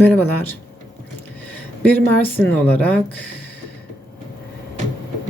Merhabalar. Bir Mersinli olarak,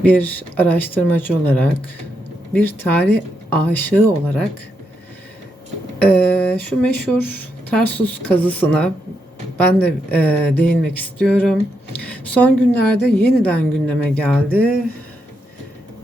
bir araştırmacı olarak, bir tarih aşığı olarak eee, şu meşhur Tarsus kazısına ben de eee, değinmek istiyorum. Son günlerde yeniden gündeme geldi.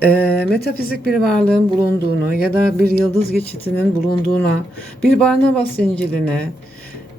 Eee, metafizik bir varlığın bulunduğunu ya da bir yıldız geçitinin bulunduğuna, bir Barnabas İncil'ine,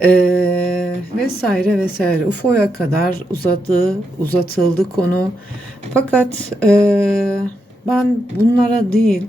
ee, vesaire vesaire UFO'ya kadar uzadı, uzatıldı konu. Fakat e, ben bunlara değil,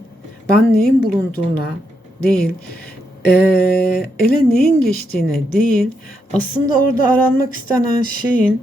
ben neyin bulunduğuna değil, e, ele neyin geçtiğine değil, aslında orada aranmak istenen şeyin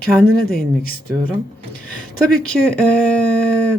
kendine değinmek istiyorum. Tabii ki e,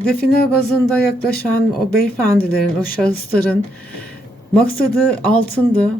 define bazında yaklaşan o beyefendilerin, o şahısların maksadı altındı,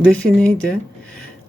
defineydi.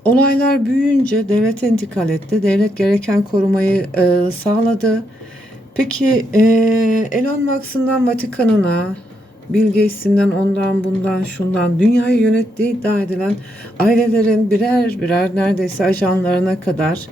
Olaylar büyüyünce devlete intikal etti. Devlet gereken korumayı e, sağladı. Peki e, Elon Musk'ından Vatikan'ına, Bill Gates'inden ondan bundan şundan dünyayı yönettiği iddia edilen ailelerin birer birer neredeyse ajanlarına kadar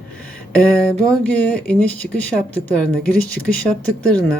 e, bölgeye iniş çıkış yaptıklarını, giriş çıkış yaptıklarını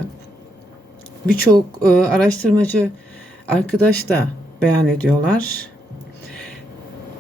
birçok e, araştırmacı arkadaş da beyan ediyorlar.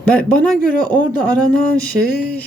Ben, bana göre orada aranan şey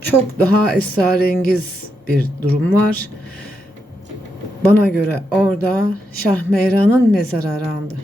çok daha esrarengiz bir durum var. Bana göre orada Şahmeran'ın mezarı arandı.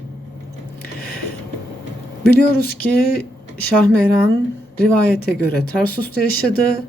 Biliyoruz ki Şahmeran rivayete göre Tarsus'ta yaşadı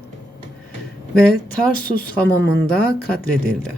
ve Tarsus hamamında katledildi.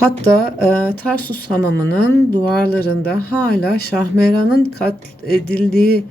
Hatta e, Tarsus hamamının duvarlarında hala Şahmeran'ın katledildiği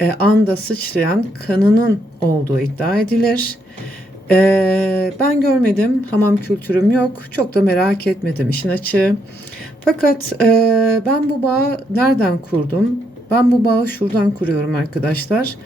e, anda sıçrayan kanının olduğu iddia edilir. E, ben görmedim, hamam kültürüm yok, çok da merak etmedim işin açığı. Fakat e, ben bu bağı nereden kurdum? Ben bu bağı şuradan kuruyorum arkadaşlar.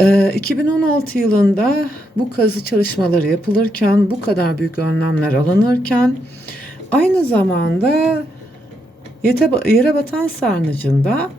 E, 2016 yılında bu kazı çalışmaları yapılırken, bu kadar büyük önlemler alınırken Aynı zamanda yere batan sarnıcında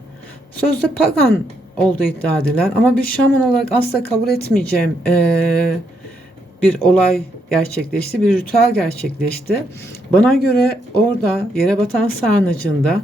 sözde pagan olduğu iddia edilen ama bir şaman olarak asla kabul etmeyeceğim e, bir olay gerçekleşti, bir ritüel gerçekleşti. Bana göre orada yere batan sarnıcında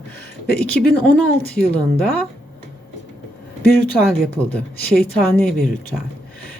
ve 2016 yılında bir ritüel yapıldı. Şeytani bir ritüel.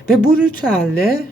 Ve bu ritüelle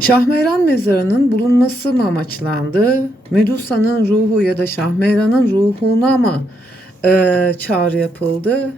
Şahmeran mezarının bulunması mı amaçlandı? Medusa'nın ruhu ya da Şahmeran'ın ruhuna mı e, çağrı yapıldı?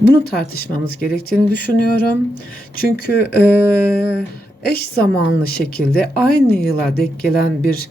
Bunu tartışmamız gerektiğini düşünüyorum. Çünkü e, eş zamanlı şekilde aynı yıla denk gelen bir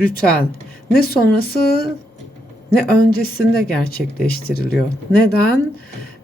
ritüel ne sonrası ne öncesinde gerçekleştiriliyor. Neden?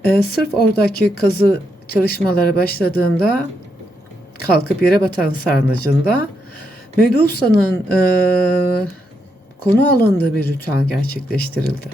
E, sırf oradaki kazı çalışmaları başladığında kalkıp yere batan sarnıcında Medusa'nın e, konu alındığı bir ritüel gerçekleştirildi.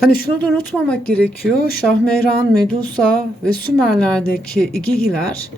Hani şunu da unutmamak gerekiyor. Şahmeran, Medusa ve Sümerlerdeki igigiler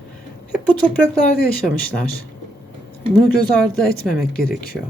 hep bu topraklarda yaşamışlar. Bunu göz ardı etmemek gerekiyor.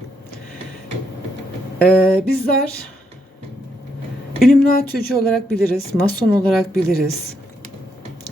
Ee, bizler Illuminati'ci olarak biliriz, Mason olarak biliriz,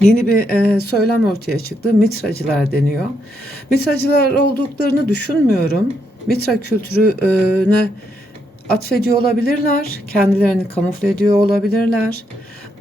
yeni bir e, söylem ortaya çıktı. Mitracılar deniyor. Mitracılar olduklarını düşünmüyorum. Mitra kültürüne atfediyor olabilirler. Kendilerini kamufle ediyor olabilirler.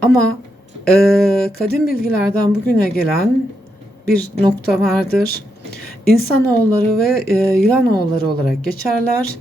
Ama e, kadim bilgilerden bugüne gelen bir nokta vardır. İnsanoğulları ve e, yılanoğulları olarak geçerler.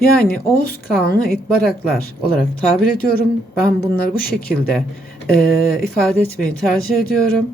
Yani Oğuz Kağan'ı itbaraklar olarak tabir ediyorum. Ben bunları bu şekilde e, ifade etmeyi tercih ediyorum.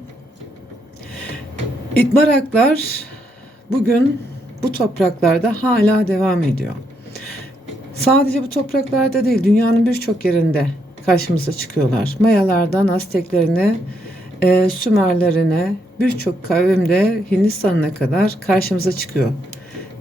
İtbaraklar bugün bu topraklarda hala devam ediyor. Sadece bu topraklarda değil, dünyanın birçok yerinde karşımıza çıkıyorlar. Mayalardan Azteklerine, e, Sümerlerine, birçok kavimde Hindistan'a kadar karşımıza çıkıyor.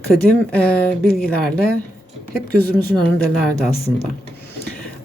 Kadim e, bilgilerle hep gözümüzün önündelerdi aslında.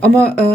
Ama e,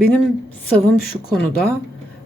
benim savım şu konuda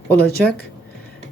olacak.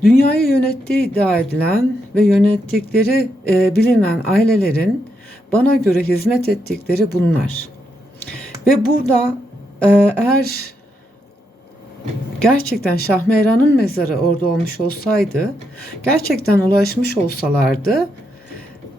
Dünyayı yönettiği iddia edilen ve yönettikleri e, bilinen ailelerin bana göre hizmet ettikleri bunlar. Ve burada e, eğer gerçekten Şahmeran'ın mezarı orada olmuş olsaydı, gerçekten ulaşmış olsalardı,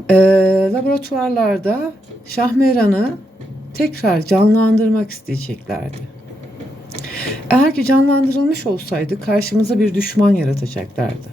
e, laboratuvarlarda Şahmeran'ı tekrar canlandırmak isteyeceklerdi. Eğer ki canlandırılmış olsaydı karşımıza bir düşman yaratacaklardı.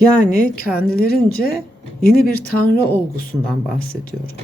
Yani kendilerince yeni bir tanrı olgusundan bahsediyorum.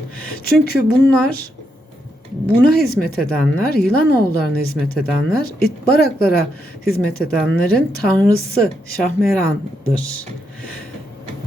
Çünkü bunlar buna hizmet edenler, yılan oğullarına hizmet edenler, itbaraklara hizmet edenlerin tanrısı Şahmeran'dır.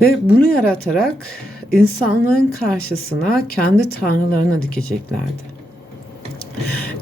Ve bunu yaratarak insanlığın karşısına kendi tanrılarını dikeceklerdi.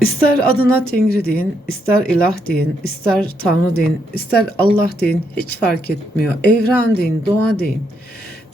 İster adına Tengri deyin, ister ilah deyin, ister Tanrı deyin, ister Allah deyin hiç fark etmiyor. Evren deyin, doğa deyin.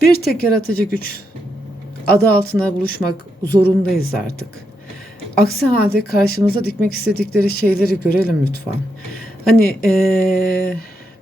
Bir tek yaratıcı güç adı altına buluşmak zorundayız artık. Aksi halde karşımıza dikmek istedikleri şeyleri görelim lütfen. Hani ee,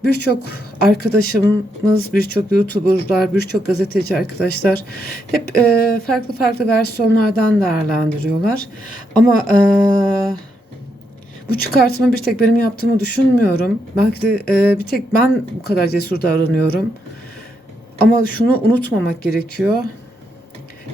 birçok arkadaşımız, birçok YouTuber'lar, birçok gazeteci arkadaşlar hep e, farklı farklı versiyonlardan değerlendiriyorlar. Ama e, bu çıkartımı bir tek benim yaptığımı düşünmüyorum. Belki de e, bir tek ben bu kadar cesur davranıyorum. Ama şunu unutmamak gerekiyor.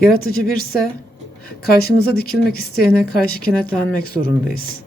Yaratıcı birse karşımıza dikilmek isteyene karşı kenetlenmek zorundayız.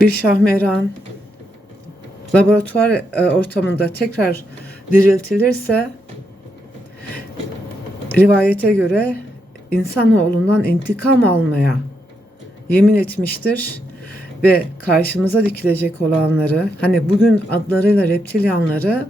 Bir şahmeran laboratuvar e, ortamında tekrar diriltilirse rivayete göre insanoğlundan intikam almaya yemin etmiştir ve karşımıza dikilecek olanları hani bugün adlarıyla reptilyanları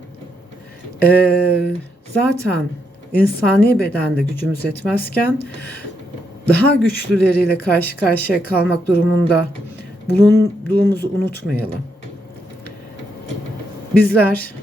e, zaten insani bedende gücümüz etmezken daha güçlüleriyle karşı karşıya kalmak durumunda bulunduğumuzu unutmayalım. Bizler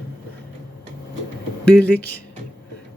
birlik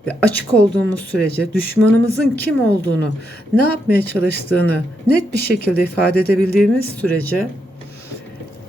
ve açık olduğumuz sürece düşmanımızın kim olduğunu, ne yapmaya çalıştığını net bir şekilde ifade edebildiğimiz sürece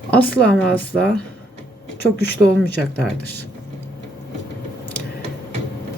asla ama asla çok güçlü olmayacaklardır.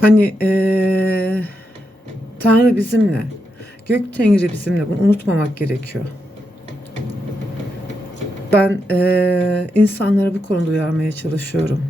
Hani ee, Tanrı bizimle, Gök Tengri bizimle bunu unutmamak gerekiyor. Ben e, insanları bu konuda uyarmaya çalışıyorum.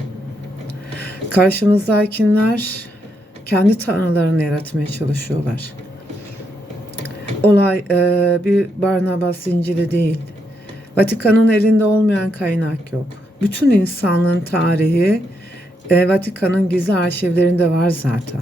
Karşımızdakiler kendi tanrılarını yaratmaya çalışıyorlar. Olay e, bir Barnabas zinciri değil. Vatikan'ın elinde olmayan kaynak yok. Bütün insanlığın tarihi e, Vatikan'ın gizli arşivlerinde var zaten.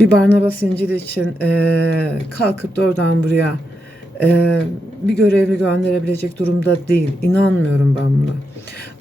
Bir Barnabas İncil'i için e, kalkıp da oradan buraya e, bir görevli gönderebilecek durumda değil. İnanmıyorum ben buna.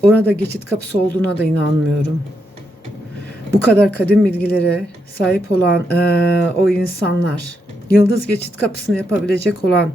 Orada geçit kapısı olduğuna da inanmıyorum. Bu kadar kadim bilgilere sahip olan e, o insanlar, yıldız geçit kapısını yapabilecek olan,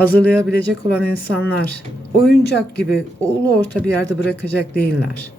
hazırlayabilecek olan insanlar, oyuncak gibi ulu orta bir yerde bırakacak değiller.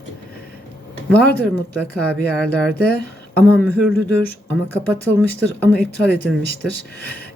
Vardır mutlaka bir yerlerde ama mühürlüdür, ama kapatılmıştır, ama iptal edilmiştir.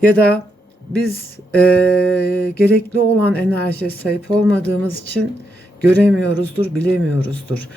Ya da biz e, gerekli olan enerjiye sahip olmadığımız için göremiyoruzdur, bilemiyoruzdur.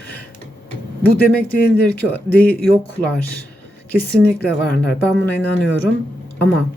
Bu demek değildir ki de, yoklar. Kesinlikle varlar. Ben buna inanıyorum ama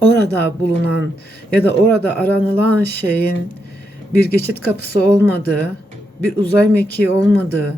orada bulunan ya da orada aranılan şeyin bir geçit kapısı olmadığı, bir uzay mekiği olmadığı,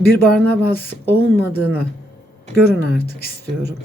bir Barnabas olmadığını görün artık istiyorum.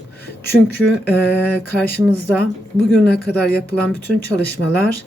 Çünkü e, karşımızda bugüne kadar yapılan bütün çalışmalar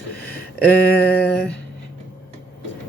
e,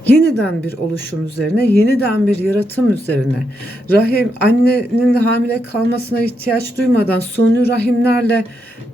yeniden bir oluşum üzerine, yeniden bir yaratım üzerine. Rahim annenin hamile kalmasına ihtiyaç duymadan suni rahimlerle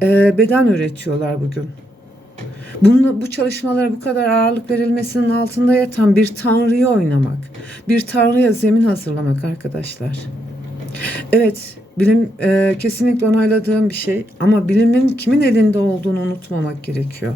e, beden üretiyorlar bugün. Bununla, bu çalışmalara bu kadar ağırlık verilmesinin altında yatan bir tanrıyı oynamak, bir tanrıya zemin hazırlamak arkadaşlar. Evet, bilim e, kesinlikle onayladığım bir şey ama bilimin kimin elinde olduğunu unutmamak gerekiyor.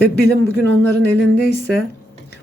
Ve bilim bugün onların elindeyse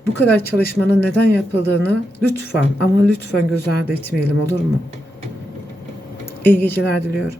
bu kadar çalışmanın neden yapıldığını lütfen ama lütfen göz ardı etmeyelim olur mu? İyi geceler diliyorum.